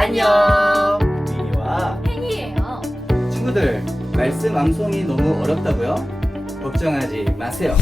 안녕. 미니와 팬이에요. 친구들 말씀 암송이 너무 어렵다고요? 걱정하지 마세요.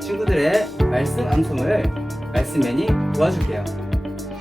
친구들의 말씀 암송을 말씀맨이 도와줄게요.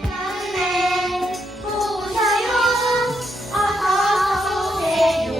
하늘 보셔요 어서 오세요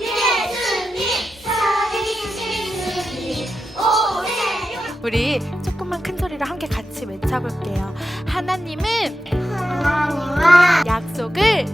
예수님 살리신 예수님 오세요 우리 조금만 큰 소리로 함께 같이 외쳐볼게요. 하나님은 하나님과 약속을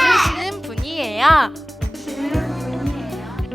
이루시는 분이에요.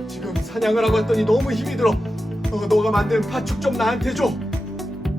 지금 사냥을 하고 왔더니 너무 힘이 들어. 어, 너가 만든 파축 좀 나한테 줘.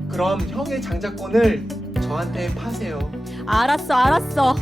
그럼 형의 장자권을 저한테 파세요. 알았어, 알았어.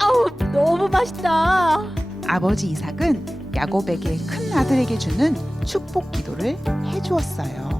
아우, 너무 맛있다. 아버지 이삭은 야곱에게 큰 아들에게 주는 축복 기도를 해주었어요.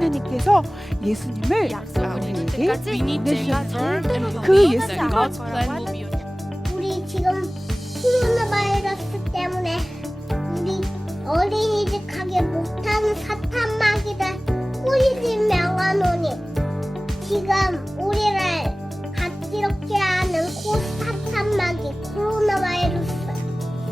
하나님께서 예수님을 약속을 이룰 우리에게 때까지 내가 그 절대로 예수님. God's plan will be 우리 지금 코로나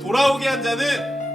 돌아오게 한 자는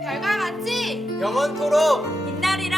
별과 같이 영원토록 빛나리라.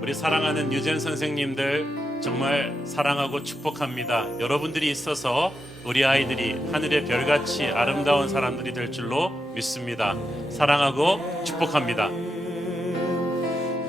우리 사랑하는 유젠 선생님들 정말 사랑하고 축복합니다. 여러분들이 있어서 우리 아이들이 하늘의 별같이 아름다운 사람들이 될 줄로 믿습니다. 사랑하고 축복합니다.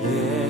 예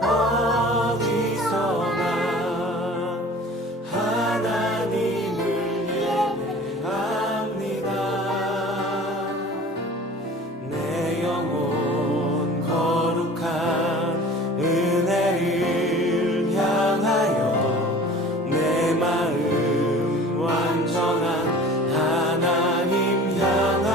Oh.